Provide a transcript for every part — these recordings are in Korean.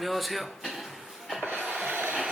안녕하세요.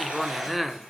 이번에는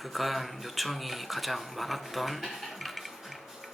그간 요청이 가장 많았던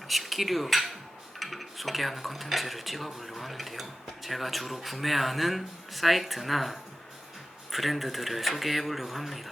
식기류 소개하는 컨텐츠를 찍어보려고 하는데요. 제가 주로 구매하는 사이트나 브랜드들을 소개해보려고 합니다.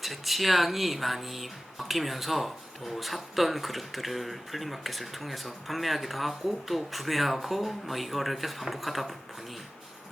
제 취향이 많이 바뀌면서 또 샀던 그릇들을 플리마켓을 통해서 판매하기도 하고 또 구매하고 뭐 이거를 계속 반복하다 보니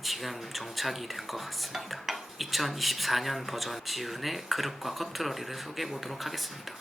지금 정착이 된 것 같습니다. 2024년 버전 지훈의 그릇과 커트러리를 소개해 보도록 하겠습니다.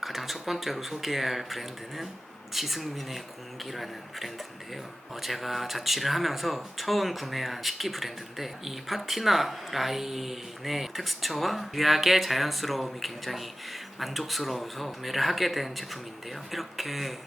가장 첫 번째로 소개할 브랜드는 지승민의 공기라는 브랜드인데요. 어, 제가 자취를 하면서 처음 구매한 식기 브랜드인데 이 파티나 라인의 텍스처와 유약의 자연스러움이 굉장히 만족스러워서 구매를 하게 된 제품인데요. 이렇게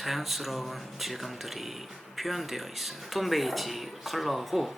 자연스러운 질감들이 표현되어 있어요. 톤 베이지 컬러고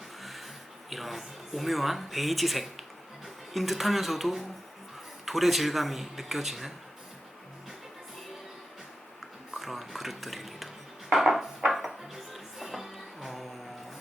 이런 오묘한 베이지색인 듯하면서도 돌의 질감이 느껴지는 그런 그릇들입니다. 어,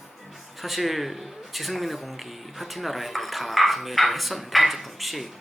사실 지승민의 공기 파티나 라인을 다 구매를 했었는데 한 제품씩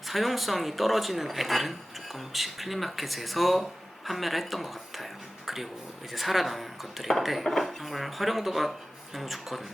사용성이 떨어지는 애들은 조금씩 플리마켓에서 판매를 했던 것 같아요. 그리고 이제 살아남은 것들인데 정말 활용도가 너무 좋거든요.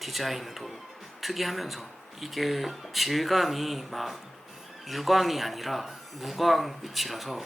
디자인도 특이하면서 이게 질감이 막 유광이 아니라 무광빛이라서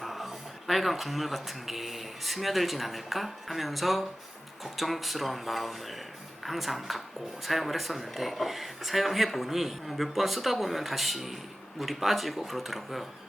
막 빨간 국물 같은 게 스며들진 않을까 하면서 걱정스러운 마음을 항상 갖고 사용을 했었는데 사용해 보니 몇 번 쓰다 보면 다시 물이 빠지고 그러더라고요.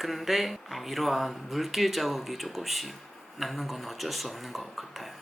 근데 어, 이러한 물길 자국이 조금씩 남는 건 어쩔 수 없는 것 같아요.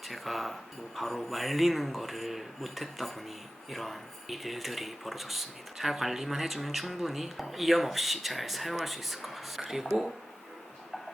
제가 뭐 바로 말리는 거를 못했다 보니 이러한 일들이 벌어졌습니다. 잘 관리만 해주면 충분히 이염 없이 잘 사용할 수 있을 것 같습니다. 그리고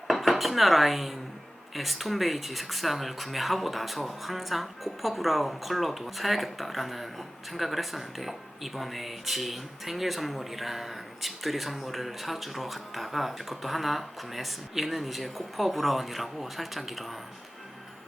파티나 라인의 스톤 베이지 색상을 구매하고 나서 항상 코퍼 브라운 컬러도 사야겠다라는 생각을 했었는데 이번에 지인 생일 선물이랑 집들이 선물을 사주러 갔다가 제 것도 하나 구매했습니다. 얘는 이제 코퍼 브라운이라고 살짝 이런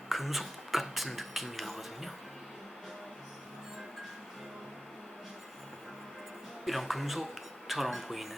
금속 같은 느낌이 나거든요. 이런 금속처럼 보이는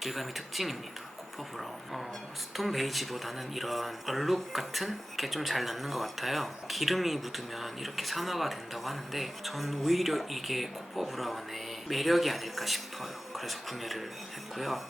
질감이 특징입니다. 코퍼 브라운. 어, 스톤 베이지보다는 이런 얼룩 같은 게 좀 잘 남는 것 같아요. 기름이 묻으면 이렇게 산화가 된다고 하는데 전 오히려 이게 코퍼 브라운의 매력이 아닐까 싶어요. 그래서 구매를 했고요.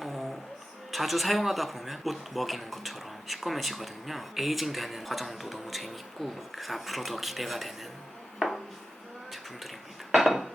어, 자주 사용하다 보면 옷 먹이는 것처럼 시꺼매지거든요. 에이징 되는 과정도 너무 재밌고 그래서 앞으로 더 기대가 되는 제품들입니다.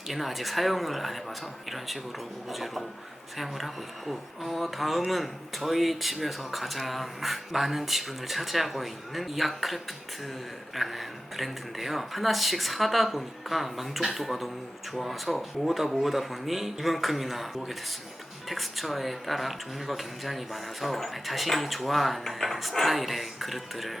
얘는 아직 사용을 안 해봐서 이런 식으로 오브제로 사용을 하고 있고 어, 다음은 저희 집에서 가장 많은 지분을 차지하고 있는 이아크래프트라는 브랜드인데요. 하나씩 사다 보니까 만족도가 너무 좋아서 모으다 모으다 보니 이만큼이나 모으게 됐습니다. 텍스처에 따라 종류가 굉장히 많아서 자신이 좋아하는 스타일의 그릇들을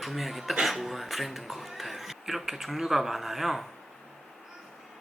구매하기 딱 좋은 브랜드인 것 같아요. 이렇게 종류가 많아요.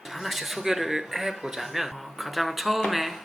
하나씩 소개를 해보자면 어, 가장 처음에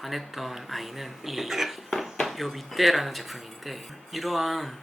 안 했던 아이는 이요 밑대라는 제품인데 이러한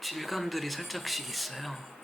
질감들이 살짝씩 있어요.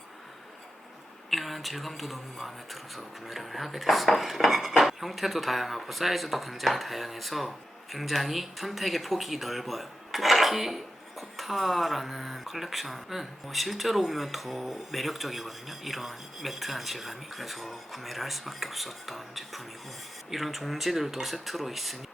이러한 질감도 너무 마음에 들어서 구매를 하게 됐습니다. 형태도 다양하고 사이즈도 굉장히 다양해서 굉장히 선택의 폭이 넓어요. 특히 코타라는 컬렉션은 뭐 실제로 보면 더 매력적이거든요. 이런 매트한 질감이. 그래서 구매를 할 수밖에 없었던 제품이고 이런 종지들도 세트로 있으니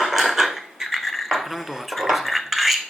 활용도가 좋아서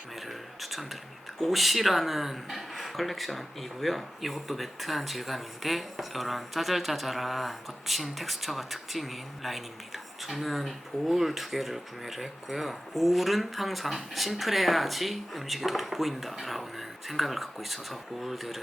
구매를 추천드립니다. 옷이라는 컬렉션이고요. 이것도 매트한 질감인데 이런 짜잘짜잘한 거친 텍스처가 특징인 라인입니다. 저는 보울 두 개를 구매를 했고요. 보울은 항상 심플해야지 음식이 더 돋보인다라는 생각을 갖고 있어서 보울들은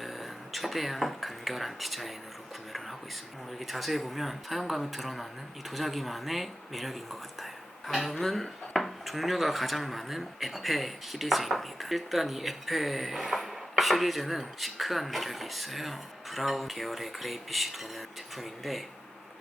최대한 간결한 디자인으로 구매를 하고 있습니다. 어, 여기 자세히 보면 사용감이 드러나는 이 도자기만의 매력인 것 같아요. 다음은 종류가 가장 많은 에페 시리즈입니다. 일단 이 에페 시리즈는 시크한 매력이 있어요. 브라운 계열의 그레이빛이 도는 제품인데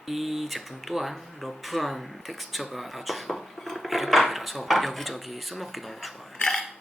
이 제품 또한 러프한 텍스처가 아주 매력적이라서 여기저기 써먹기 너무 좋아요.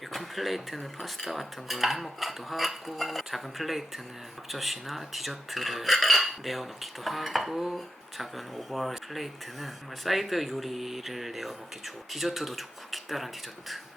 이큰 플레이트는 파스타 같은 걸 해먹기도 하고 작은 플레이트는 앞젓이나 디저트를 내어놓기도 하고 작은 오버 플레이트는 정말 사이드 요리를 내어 먹기 좋고 디저트도 좋고 기다란 디저트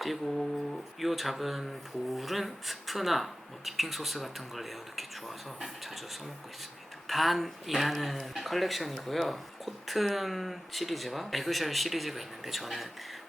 그리고 이 작은 볼은 스프나 뭐 디핑 소스 같은 걸 내어놓기 좋아서 자주 써먹고 있습니다. 단이라는 컬렉션이고요. 코튼 시리즈와 에그셜 시리즈가 있는데 저는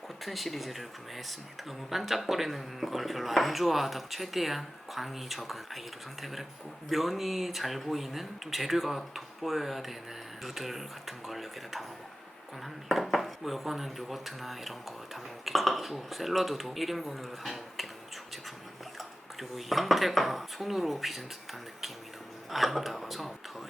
코튼 시리즈를 구매했습니다. 너무 반짝거리는 걸 별로 안 좋아하다 최대한 광이 적은 아이로 선택을 했고 면이 잘 보이는 좀 재료가 돋보여야 되는 누들 같은 걸 여기다 담아먹 곤 합니다. 뭐 요거는 요거트나 이런 거 담아먹기 좋고 샐러드도 1인분으로 담아먹기 너무 좋은 제품입니다. 그리고 이 형태가 손으로 빚은 듯한 느낌이 너무 아름다워서 더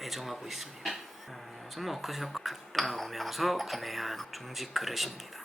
애정하고 있습니다. 어, 선물 워크숍 갔다 오면서 구매한 종지 그릇입니다.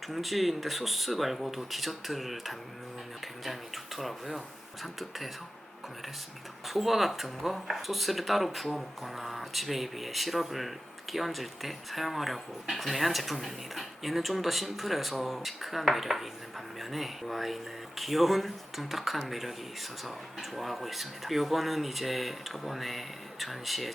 종지인데 소스 말고도 디저트를 담으면 굉장히 좋더라고요. 산뜻해서 구매를 했습니다. 소바 같은 거 소스를 따로 부어 먹거나 치베이비에 시럽을 끼얹을 때 사용하려고 구매한 제품입니다. 얘는 좀 더 심플해서 시크한 매력이 있는 반면에 이 아이는 귀여운 둔탁한 매력이 있어서 좋아하고 있습니다. 이거는 이제 저번에 전시에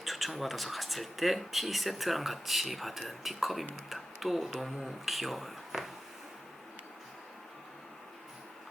초청받아서 갔을 때 티 세트랑 같이 받은 티컵입니다. 또 너무 귀여워요.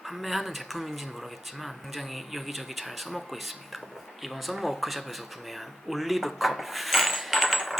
판매하는 제품인지는 모르겠지만 굉장히 여기저기 잘 써먹고 있습니다. 이번 썸머 워크숍에서 구매한 올리브컵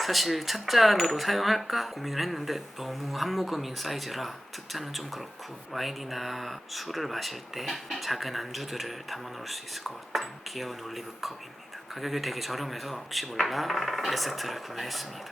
사실 찻잔으로 사용할까 고민을 했는데 너무 한 모금인 사이즈라 찻잔은 좀 그렇고 와인이나 술을 마실 때 작은 안주들을 담아 놓을 수 있을 것 같은 귀여운 올리브컵입니다. 가격이 되게 저렴해서 혹시 몰라 4세트를 구매했습니다.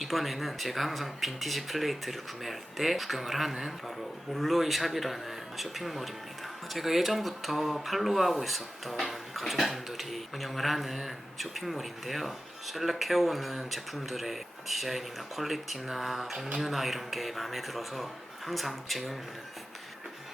이번에는 제가 항상 빈티지 플레이트를 구매할 때 구경을 하는 바로 몰로이 샵이라는 쇼핑몰입니다. 제가 예전부터 팔로우하고 있었던 가족분들이 운영을 하는 쇼핑몰인데요. 셀렉해오는 제품들의 디자인이나 퀄리티나 종류나 이런 게 마음에 들어서 항상 챙겨먹는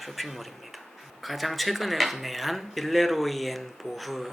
쇼핑몰입니다. 가장 최근에 구매한 일레로이엔 보흐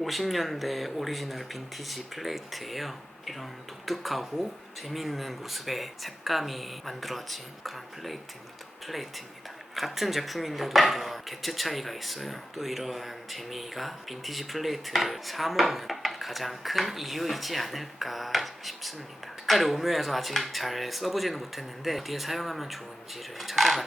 50년대 오리지널 빈티지 플레이트예요. 이런 독특하고 재미있는 모습의 색감이 만들어진 그런 플레이트입니다. 플레이트입니다. 같은 제품인데도 이런 개체 차이가 있어요. 또 이러한 재미가 빈티지 플레이트를 사모는 가장 큰 이유이지 않을까 싶습니다. 색깔이 오묘해서 아직 잘 써보지는 못했는데 어디에 사용하면 좋은지를 찾아가는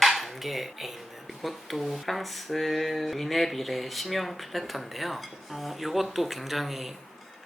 단계에 있는 이것도 프랑스 위네빌의 심형 플래터인데요. 어, 이것도 굉장히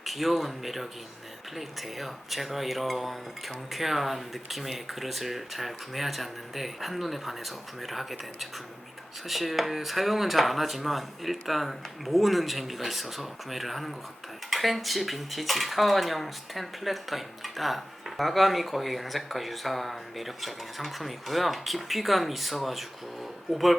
귀여운 매력이 있는 플레이트예요. 제가 이런 경쾌한 느낌의 그릇을 잘 구매하지 않는데 한눈에 반해서 구매를 하게 된 제품입니다. 사실 사용은 잘 안 하지만 일단 모으는 재미가 있어서 구매를 하는 것 같아요. 프렌치 빈티지 타원형 스탠 플래터입니다. 마감이 거의 양색과 유사한 매력적인 상품이고요. 깊이감이 있어가지고 오벌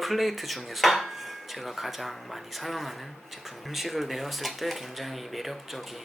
플레이트 중에서 제가 가장 많이 사용하는 제품. 음식을 내었을 때 굉장히 매력적인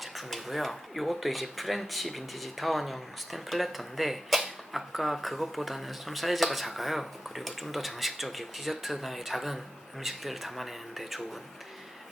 제품이고요. 이것도 이제 프렌치 빈티지 타원형 스탬 플래터인데 아까 그것보다는 좀 사이즈가 작아요. 그리고 좀 더 장식적이고 디저트나 작은 음식들을 담아내는데 좋은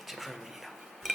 제품입니다.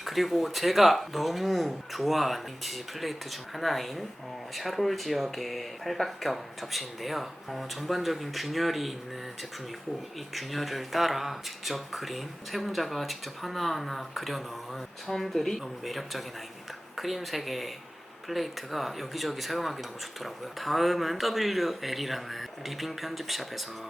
그리고 제가 너무 좋아하는 빈티지 플레이트 중 하나인 어, 샤롤 지역의 팔각형 접시인데요. 어, 전반적인 균열이 있는 제품이고 이 균열을 따라 직접 그린 세공자가 직접 하나하나 그려넣은 선들이 너무 매력적인 아이입니다. 크림색의 플레이트가 여기저기 사용하기 너무 좋더라고요. 다음은 WL이라는 리빙 편집샵에서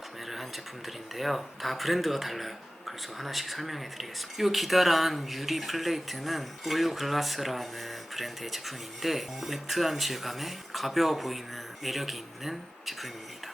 구매를 한 제품들인데요. 다 브랜드가 달라요. 그래서 하나씩 설명해 드리겠습니다. 이 기다란 유리 플레이트는 오유 글라스라는 브랜드의 제품인데 어, 매트한 질감에 가벼워 보이는 매력이 있는 제품입니다.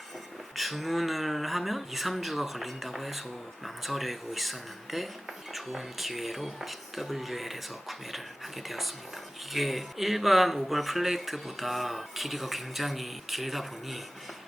주문을 하면 2, 3주가 걸린다고 해서 망설이고 있었는데 좋은 기회로 TWL에서 구매를 하게 되었습니다. 이게 일반 오벌 플레이트보다 길이가 굉장히 길다 보니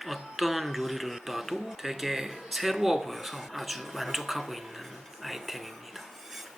어떤 요리를 놔도 되게 새로워 보여서 아주 만족하고 있는 아이템입니다.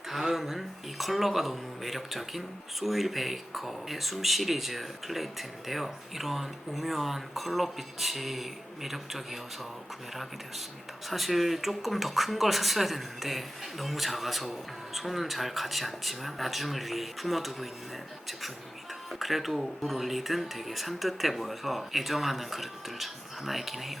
다음은 이 컬러가 너무 매력적인 소일 베이커의 숨 시리즈 플레이트인데요. 이런 오묘한 컬러 빛이 매력적이어서 구매를 하게 되었습니다. 사실 조금 더 큰 걸 샀어야 됐는데 너무 작아서 음, 손은 잘 가지 않지만 나중을 위해 품어두고 있는 제품입니다. 그래도 물 올리든 되게 산뜻해 보여서 애정하는 그릇들 중 하나이긴 해요.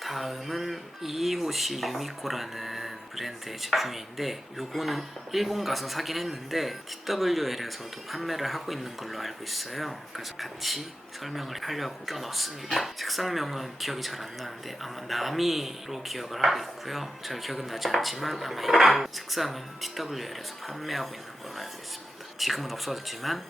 다음은 이이호시 유미코라는 브랜드의 제품인데 요거는 일본 가서 사긴 했는데 TWL에서도 판매를 하고 있는 걸로 알고 있어요. 그래서 같이 설명을 하려고 껴넣었습니다. 색상명은 기억이 잘 안 나는데 아마 나미로 기억을 하고 있고요. 잘 기억은 나지 않지만 아마 이 색상은 TWL에서 판매하고 있는 걸로 알고 있습니다. 지금은 없어졌지만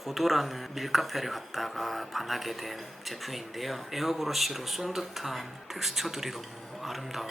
고도라는 밀카페를 갔다가 반하게 된 제품인데요. 에어브러쉬로 쏜 듯한 텍스처들이 너무 아름다운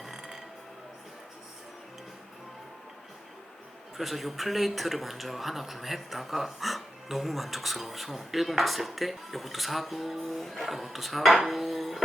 그래서 이 플레이트를 먼저 하나 구매했다가 헉! 너무 만족스러워서 일본 갔을 때 이것도 사고 이것도 사고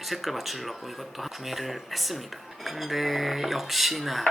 색깔 맞추려고 이것도 한- 구매를 했습니다. 근데 역시나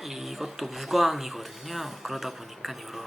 이것도 무광이거든요. 그러다 보니까 이런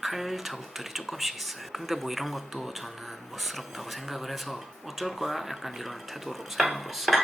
칼 자국들이 조금씩 있어요. 근데 뭐 이런 것도 저는 멋스럽다고 생각을 해서 어쩔 거야? 약간 이런 태도로 사용하고 있어요.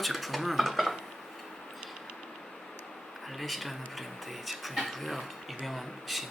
이 제품은 알렛이라는 브랜드의 제품이고요. 유명하신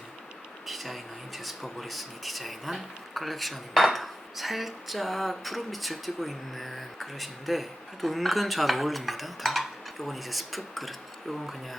디자이너인 제스퍼 모리슨이 디자인한 컬렉션입니다. 살짝 푸른 빛을 띠고 있는 그릇인데 그래도 은근 잘 어울립니다. 다. 요건 이제 스프 그릇. 요건 그냥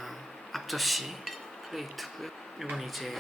앞접시 플레이트고요. 요건 이제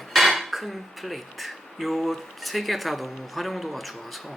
큰 플레이트. 요 세 개 다 너무 활용도가 좋아서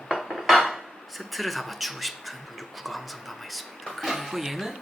세트를 다 맞추고 싶은 욕구가 항상 남아 있습니다. 그리고 얘는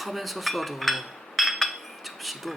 컵앤소서도 접시도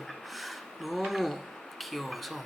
너무 귀여워서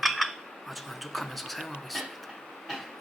아주 만족하면서 사용하고 있습니다.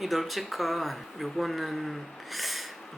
이 널찍한 요거는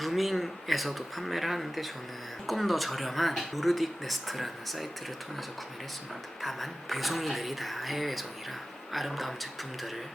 루밍에서도 판매를 하는데 저는 조금 더 저렴한 노르딕 네스트라는 사이트를 통해서 구매를 했습니다. 다만 배송이 느리다 해외 배송이라 아름다운 제품들을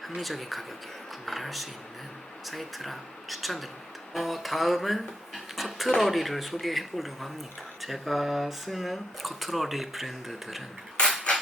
합리적인 가격에 구매를 할 수 있는 사이트라 추천드립니다. 어, 다음은 커트러리를 소개해 보려고 합니다. 제가 쓰는 커트러리 브랜드들은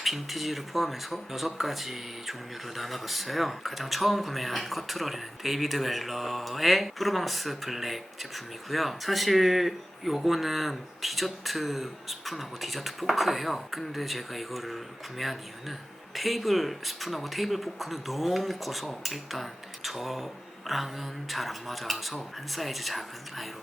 빈티지를 포함해서 6가지 종류를 나눠봤어요. 가장 처음 구매한 커트러리는 데이비드 웰러의 프로방스 블랙 제품이고요. 사실 요거는 디저트 스푼하고 디저트 포크예요. 근데 제가 이거를 구매한 이유는 테이블 스푼하고 테이블 포크는 너무 커서 일단 저 랑은 잘 안 맞아서 한 사이즈 작은 아이로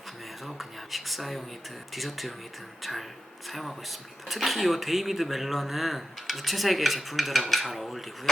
구매해서 그냥 식사용이든 디저트용이든 잘 사용하고 있습니다. 특히 이 데이비드 멜런은 우체세계 제품들하고 잘 어울리고요.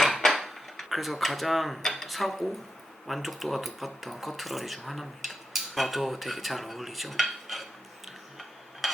그래서 가장 사고 만족도가 높았던 커트러리 중 하나입니다. 나도 되게 잘 어울리죠.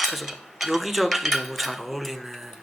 그래서 여기저기 너무 잘 어울리는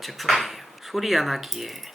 제품이에요. 소리 안 하기에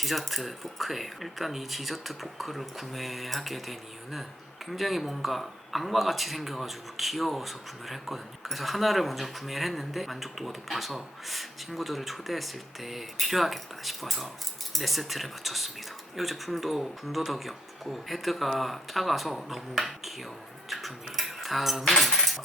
디저트 포크예요. 일단 이 디저트 포크를 구매하게 된 이유는 굉장히 뭔가 악마같이 생겨가지고 귀여워서 구매를 했거든요. 그래서 하나를 먼저 구매를 했는데 만족도가 높아서 친구들을 초대했을 때 필요하겠다 싶어서 네 세트를 맞췄습니다. 이 제품도 군더더기 없고 헤드가 작아서 너무 귀여운 제품이에요. 다음은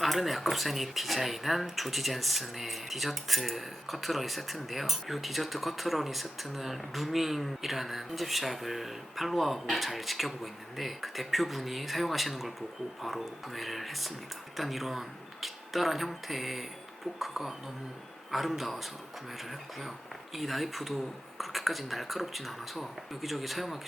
아르네 야컵센이 디자인한 조지 젠슨의 디저트 커트러리 세트인데요. 이 디저트 커트러리 세트는 루밍이라는 편집샵을 팔로우하고 잘 지켜보고 있는데 그 대표분이 사용하시는 걸 보고 바로 구매를 했습니다. 일단 이런 깃달한 형태의 포크가 너무 아름다워서 구매를 했고요. 이 나이프도 그렇게까지 날카롭진 않아서 여기저기 사용하기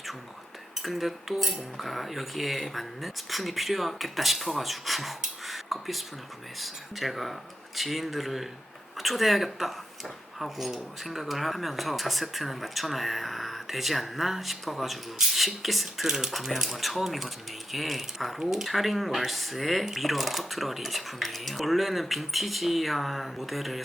좋은 것 같아요. 근데 또 뭔가 여기에 맞는 스푼이 필요하겠다 싶어가지고 커피 스푼을 구매했어요. 제가 지인들을 초대해야겠다 하고 생각을 하면서 4세트는 맞춰놔야 되지 않나 싶어가지고 식기 세트를 구매한 건 처음이거든요 이게. 바로 샤링 왈스의 미러 커트러리 제품이에요. 원래는 빈티지한 모델을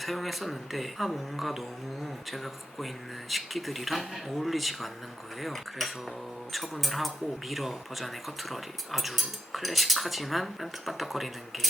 사용했었는데 아 뭔가 너무 제가 갖고 있는 식기들이랑 어울리지가 않는 거예요. 그래서 처분을 하고 미러 버전의 커트러리 아주 클래식하지만 반짝반짝거리는 게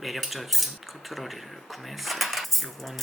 매력적인 커트러리를 구매했어요. 요거는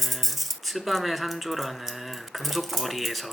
츠바메 산조라는 금속거리에서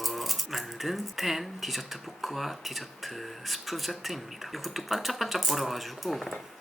만든 텐 디저트 포크와 디저트 스푼 세트입니다. 이것도 반짝반짝 거려가지고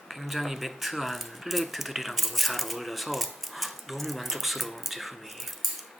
굉장히 매트한 플레이트들이랑 너무 잘 어울려서 너무 만족스러운 제품이에요.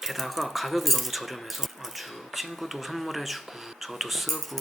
게다가 가격이 너무 저렴해서 아주 친구도 선물해주고 저도 쓰고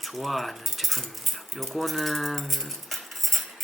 좋아하는 제품입니다. 요거는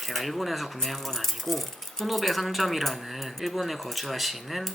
제가 일본에서 구매한 건 아니고 호노베 상점이라는 일본에 거주하시는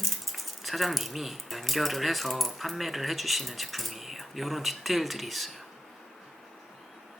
사장님이 연결을 해서 판매를 해주시는 제품이에요. 이런 디테일들이 있어요.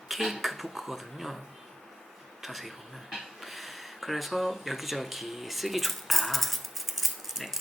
케이크 포크거든요. 자세히 보면. 그래서 여기저기 쓰기 좋다. 네.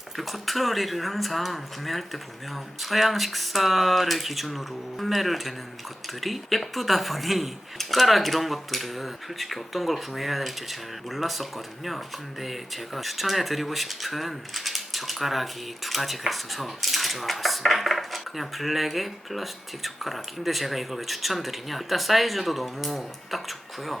그리고 커트러리를 항상 구매할 때 보면 서양 식사를 기준으로 판매를 되는 것들이 예쁘다 보니 숟가락 이런 것들은 솔직히 어떤 걸 구매해야 될지 잘 몰랐었거든요. 근데 제가 추천해 드리고 싶은 젓가락이 두 가지가 있어서 가져와 봤습니다. 그냥 블랙의 플라스틱 젓가락이. 근데 제가 이걸 왜 추천드리냐? 일단 사이즈도 너무 딱 좋고요.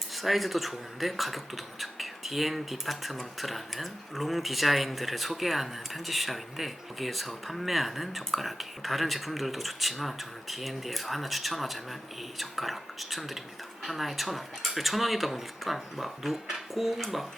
사이즈도 좋은데 가격도 너무 착해 요. D&D 디파트먼트라는 롱 디자인들을 소개하는 편집샵인데 거기에서 판매하는 젓가락이에요. 다른 제품들도 좋지만 저는 D&D에서 하나 추천하자면 이 젓가락 추천드립니다. 하나에 천 원. 천 원이다 보니까 막 녹고 막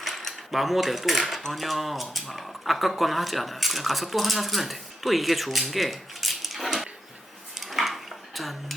마모돼도 전혀 막 아깝거나 하지 않아요. 그냥 가서 또 하나 사면 돼. 또 이게 좋은 게 짠.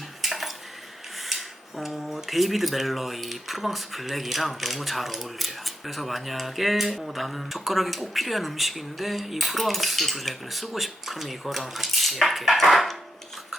어, 데이비드 멜러의 프로방스 블랙이랑 너무 잘 어울려요. 그래서 만약에 어, 나는 젓가락이 꼭 필요한 음식인데 이 프로방스 블랙을 쓰고 싶 그러면 이거랑 같이 이렇게 탁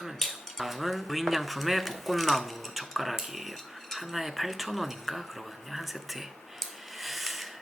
하면 돼요. 다음은 무인양품의 벚꽃나무 젓가락이에요. 하나에 8,000원인가 그러거든요. 한 세트에.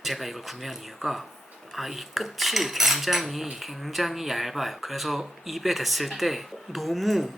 제가 이걸 구매한 이유가 아 이 끝이 굉장히 굉장히 얇아요. 그래서 입에 댔을 때 너무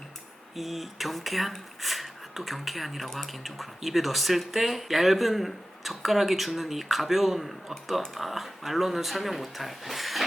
이 경쾌한 아, 또 경쾌한이라고 하기엔 좀 그런 입에 넣었을 때 얇은 젓가락이 주는 이 가벼운 어떤 아, 말로는 설명 못할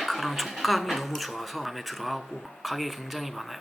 그런 촉감이 너무 좋아서 마음에 들어하고 가격이 굉장히 많아요.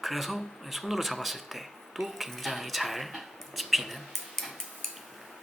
그래서 손으로 잡았을 때 또 굉장히 잘 집히는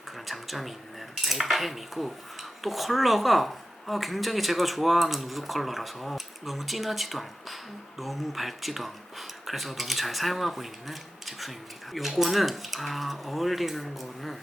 그런 장점이 있는 아이템이고 또 컬러가 아, 굉장히 제가 좋아하는 우드 컬러라서 너무 진하지도 않고 너무 밝지도 않고 그래서 너무 잘 사용하고 있는 제품입니다. 요거는 아, 어울리는 거는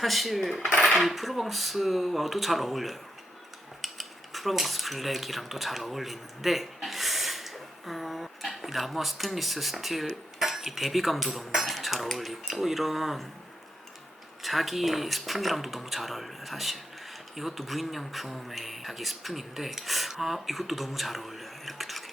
사실 이 프로방스와도 잘 어울려요. 프로방스 블랙이랑도 잘 어울리는데 어, 이 나무와 스테인리스 스틸 이 대비감도 너무 잘 어울리고 또 이런 자기 스푼이랑도 너무 잘 어울려요 사실. 이것도 무인양품의 자기 스푼인데 아 이것도 너무 잘 어울려요 이렇게 두 개.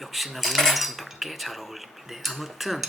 역시나 무인양품답게 잘 어울립니다. 네 아무튼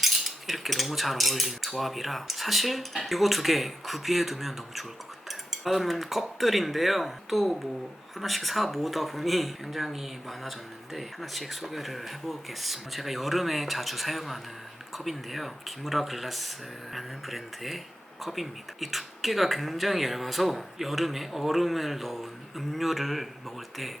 이렇게 너무 잘 어울리는 조합이라 사실 이거 두 개 구비해두면 너무 좋을 것 같아요. 다음은 컵들인데요. 또 뭐 하나씩 사 모으다 보니 굉장히 많아졌는데 하나씩 소개를 해보겠습니다. 제가 여름에 자주 사용하는 컵인데요. 기무라 글라스라는 브랜드의 컵입니다. 이 두께가 굉장히 얇아서 여름에 얼음을 넣은 음료를 먹을 때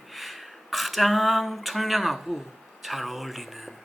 가장 청량하고 잘 어울리는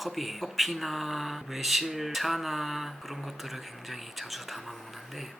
컵이에요. 커피나 매실, 차나 그런 것들을 굉장히 자주 담아 먹는데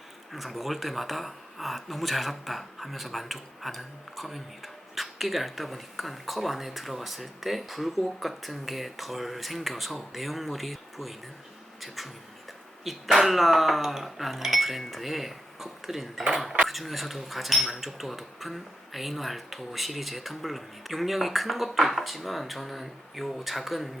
항상 먹을 때마다 아 너무 잘 샀다 하면서 만족하는 컵입니다. 두께가 얇다 보니까 컵 안에 들어갔을 때 굴곡 같은 게 덜 생겨서 내용물이 보이는 제품입니다. 이달라라는 브랜드의 컵들인데요. 그 중에서도 가장 만족도가 높은 에이노 알토 시리즈의 텀블러입니다. 용량이 큰 것도 있지만 저는 이 작은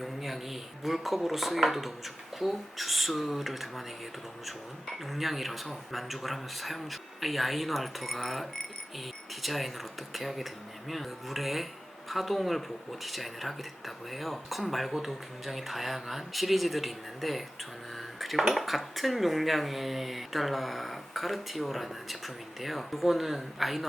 용량이 물컵으로 쓰기에도 너무 좋고 주스를 담아내기에도 너무 좋은 용량이라서 만족을 하면서 사용 중. 이 아이노 알토가 이 디자인을 어떻게 하게 됐냐면 그 물에 파동을 보고 디자인을 하게 됐다고 해요. 컵 말고도 굉장히 다양한 시리즈들이 있는데 저는 그리고 같은 용량의 달라 카르티오라는 제품인데요. 이거는 아이노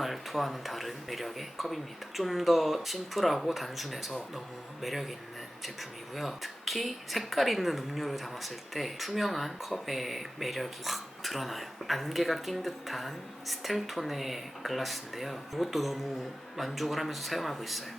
알토와는 다른 매력의 컵입니다. 좀 더 심플하고 단순해서 너무 매력 있는 제품이고요. 특히 색깔 있는 음료를 담았을 때 투명한 컵의 매력이 확 드러나요. 안개가 낀 듯한 스텔톤의 글라스인데요. 이것도 너무 만족을 하면서 사용하고 있어요.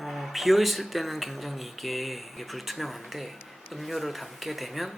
어, 비어 있을 때는 굉장히 이게, 이게 불투명한데 음료를 담게 되면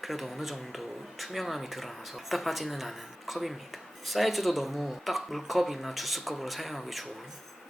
그래도 어느 정도 투명함이 드러나서 답답하지는 않은 컵입니다. 사이즈도 너무 딱 물컵이나 주스컵으로 사용하기 좋은.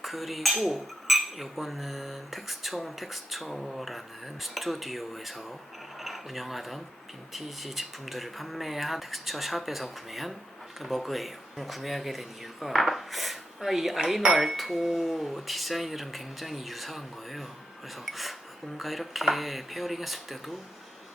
그리고 요거는 텍스처온 텍스처라는 스튜디오에서 운영하던 빈티지 제품들을 판매한 텍스처 샵에서 구매한 그 머그예요. 구매하게 된 이유가 아, 이 아이노 알토 디자인이랑 굉장히 유사한 거예요. 그래서 뭔가 이렇게 페어링 했을 때도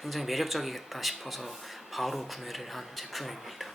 굉장히 매력적이겠다 싶어서 바로 구매를 한 제품입니다.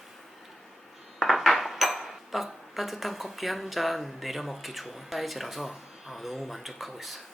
딱 따뜻한 커피 한 잔 내려 먹기 좋은 사이즈라서 아, 너무 만족하고 있어요.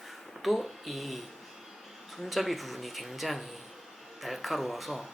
또 이 손잡이 부분이 굉장히 날카로워서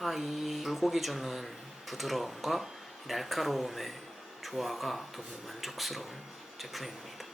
아, 이 불고기 주는 부드러움과 이 날카로움의 조화가 너무 만족스러운 제품입니다.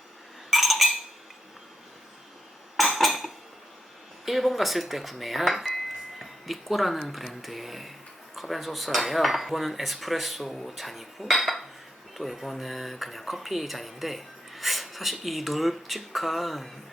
일본 갔을 때 구매한 니꼬라는 브랜드의 컵앤소스예요. 이거는 에스프레소 잔이고 또 이거는 그냥 커피 잔인데 사실 이 널찍한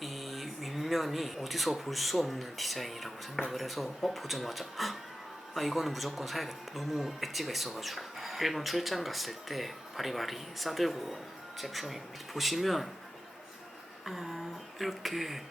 이 윗면이 어디서 볼 수 없는 디자인이라고 생각을 해서 어 보자마자 "헉! 아 이거는 무조건 사야겠다 너무 엣지가 있어가지고 일본 출장 갔을 때 바리바리 싸들고 온 제품입니다 보시면 어, 이렇게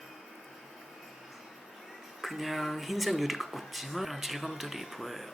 그냥 흰색 유리컵 같지만 이런 질감들이 보여요.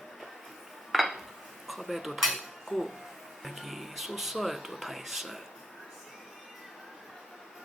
컵에도 다 있고 여기 소스에도 다 있어요.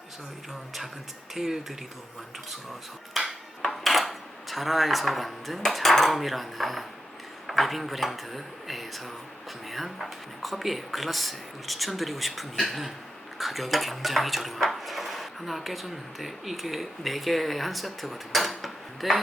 그래서 이런 작은 디테일들이 너무 만족스러워서 자라에서 만든 자라롬이라는 리빙 브랜드에서 구매한 컵이에요. 글라스예요. 추천드리고 싶은 이유는 가격이 굉장히 저렴합니다. 하나 깨졌는데 이게 4개 한 세트거든요 근데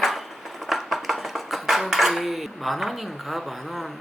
가격이 만 원인가? 만원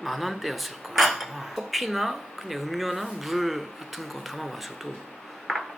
만 원대였을 거예요. 커피나 그냥 음료나 물 같은 거 담아 마셔도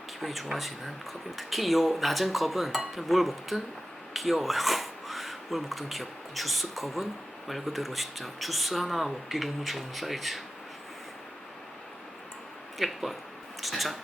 기분이 좋아지는 컵이 특히 이 낮은 컵은 뭘 먹든 귀여워요. 뭘 먹든 귀엽고. 주스 컵은 말 그대로 진짜 주스 하나 먹기 너무 좋은 사이즈. 예뻐요. 진짜.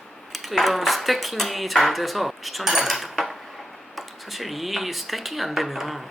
또 이런 스태킹이 잘 돼서 추천드립니다 사실 이 스태킹이 안 되면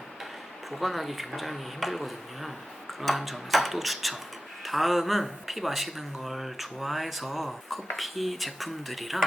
보관하기 굉장히 힘들거든요 그러한 점에서 또 추천 다음은 커피 마시는 걸 좋아해서 커피 제품들이랑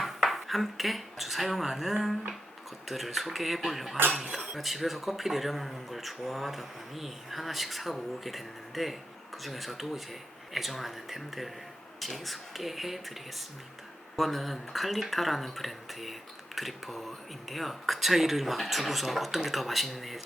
함께 아주 사용하는 것들을 소개해 보려고 합니다. 집에서 커피 내려 먹는 걸 좋아하다 보니 하나씩 사 모으게 됐는데 그 중에서도 이제 애정하는 템들씩 소개해 드리겠습니다. 이거는 칼리타라는 브랜드의 드리퍼인데요. 그 차이를 막 두고서 어떤 게 더 맛있네,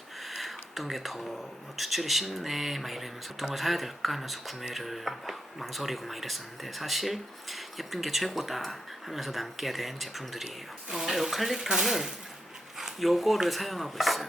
어떤 게 더 추출이 쉽네, 막 이러면서 어떤 걸 사야 될까 하면서 구매를 막 망설이고 막 이랬었는데 사실 예쁜 게 최고다 하면서 남게 된 제품들이에요. 어, 이 칼리타는 요거를 사용하고 있어요.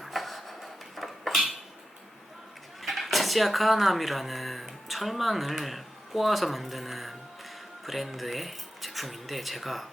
치지아 카하남이라는 철망을 꼬아서 만드는 브랜드의 제품인데 제가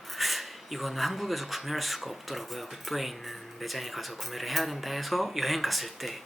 이거는 한국에서 구매할 수가 없더라고요. 국도에 있는 매장에 가서 구매를 해야 된다 해서 여행 갔을 때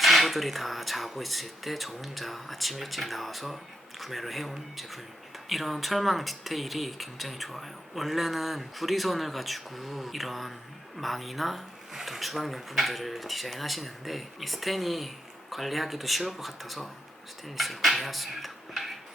친구들이 다 자고 있을 때 저 혼자 아침 일찍 나와서 구매를 해온 제품입니다. 이런 철망 디테일이 굉장히 좋아요. 원래는 구리선을 가지고 이런 망이나 어떤 주방용품들을 디자인하시는데 이 스텐이 관리하기도 쉬울 것 같아서 스테인리스를 구매했습니다.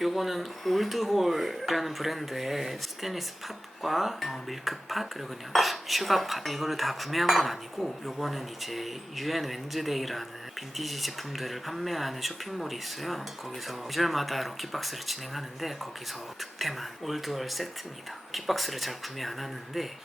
요거는 올드홀이라는 브랜드의 스테인리스 팟 과 어, 밀크팟 그리고 그냥 슈- 슈가팟 이거를 다 구매한 건 아니고 요거는 이제 유엔 웬즈데이라는 빈티지 제품들을 판매하는 쇼핑몰이 있어요. 거기서 계절마다 럭키박스를 진행하는데 거기서 득템한 올드홀 세트입니다. 럭키박스를 잘 구매 안 하는데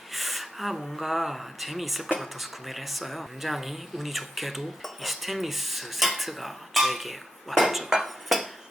아 뭔가 재미있을 것 같아서 구매를 했어요. 굉장히 운이 좋게도 이 스테인리스 세트가 저에게 왔죠.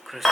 그래서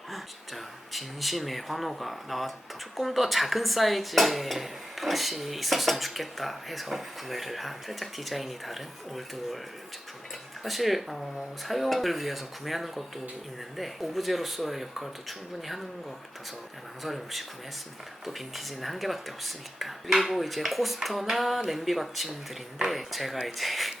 진짜 진심의 환호가 나왔던 조금 더 작은 사이즈의 팟이 있었으면 좋겠다 해서 구매를 한 살짝 디자인이 다른 올드월 제품입니다. 사실 어, 사용을 위해서 구매하는 것도 있는데 오브제로서의 역할도 충분히 하는 것 같아서 그냥 망설임 없이 구매했습니다. 또 빈티지는 한 개밖에 없으니까. 그리고 이제 코스터나 냄비 받침들인데 제가 이제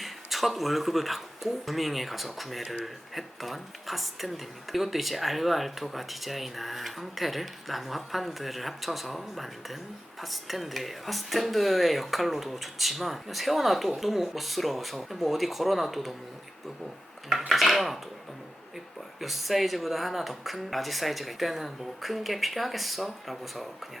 첫 월급을 받고 루밍에 가서 구매를 했던 파스텐드입니다. 이것도 이제 알바 알토가 디자인한 형태를 나무 합판들을 합쳐서 만든 파스텐드예요. 파스텐드의 역할로도 좋지만 세워놔도 너무 멋스러워서 뭐 어디 걸어놔도 너무 예쁘고 그냥 세워놔도 너무 예뻐요. 이 사이즈보다 하나 더 큰 라지 사이즈가 이때는 뭐 큰 게 필요하겠어? 라고서 그냥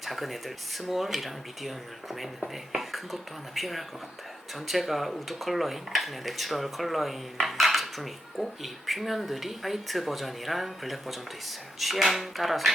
작은 애들 스몰이랑 미디움을 구매했는데 큰 것도 하나 필요할 것 같아요. 전체가 우드 컬러인 그냥 내추럴 컬러인 제품이 있고 이 표면들이 화이트 버전이랑 블랙 버전도 있어요. 취향 따라서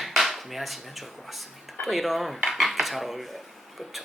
구매하시면 좋을 것 같습니다. 또 이런 이렇게 잘 어울려요. 그렇죠?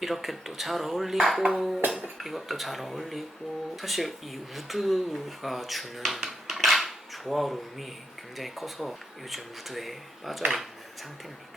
이렇게 또 잘 어울리고 이것도 잘 어울리고 사실 이 우드가 주는 조화로움이 굉장히 커서 요즘 우드에 빠져 있는 상태입니다.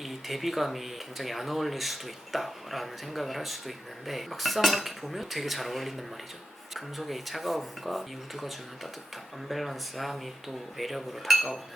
이 대비감이 굉장히 안 어울릴 수도 있다라는 생각을 할 수도 있는데 막상 이렇게 보면 되게 잘 어울린단 말이죠. 금속의 이 차가움과 이 우드가 주는 따뜻함, 언밸런스함이 또 매력으로 다가오는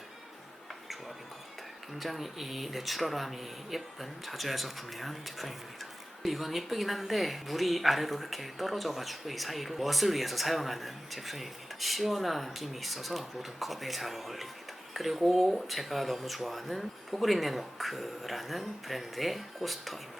조합인 것 같아요. 굉장히 이 내추럴함이 예쁜 자주에서 구매한 제품입니다. 이건 예쁘긴 한데 물이 아래로 이렇게 떨어져가지고 이 사이로 멋을 위해서 사용하는 제품입니다. 시원한 느낌이 있어서 모든 컵에 잘 어울립니다. 그리고 제가 너무 좋아하는 포그린 앤워크라는 브랜드의 코스터입니다.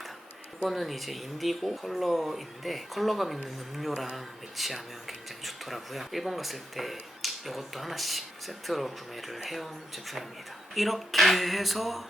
이거는 이제 인디고 컬러인데 컬러감 있는 음료랑 매치하면 굉장히 좋더라고요. 일본 갔을 때 이것도 하나씩 세트로 구매를 해온 제품입니다. 이렇게 해서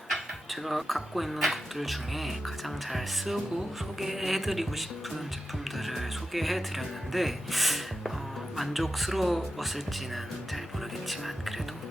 제가 갖고 있는 것들 중에 가장 잘 쓰고 소개해드리고 싶은 제품들을 소개해드렸는데 어, 만족스러웠을지는 잘 모르겠지만 그래도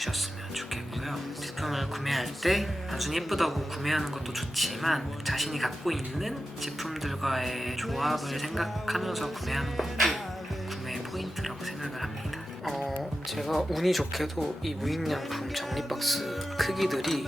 주셨으면 좋겠고요. 제품을 구매할 때 단순히 예쁘다고 구매하는 것도 좋지만 자신이 갖고 있는 제품들과의 조합을 생각하면서 구매하는 것도 구매의 포인트라고 생각을 합니다. 어, 제가 운이 좋게도 이 무인양품 정리 박스 크기들이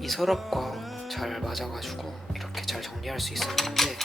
이 서랍과 잘 맞아가지고 이렇게 잘 정리할 수 있었는데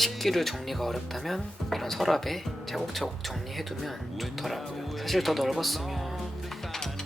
식기를 정리가 어렵다면 이런 서랍에 차곡차곡 정리해두면 좋더라고요. 사실 더 넓었으면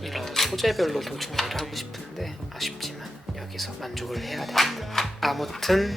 이런 소재별로 도 정리를 하고 싶은데 아쉽지만 여기서 만족을 해야 됩니다. 아무튼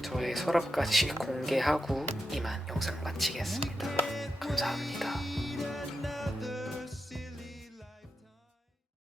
저의 서랍까지 공개하고 이만 영상 마치겠습니다. 감사합니다.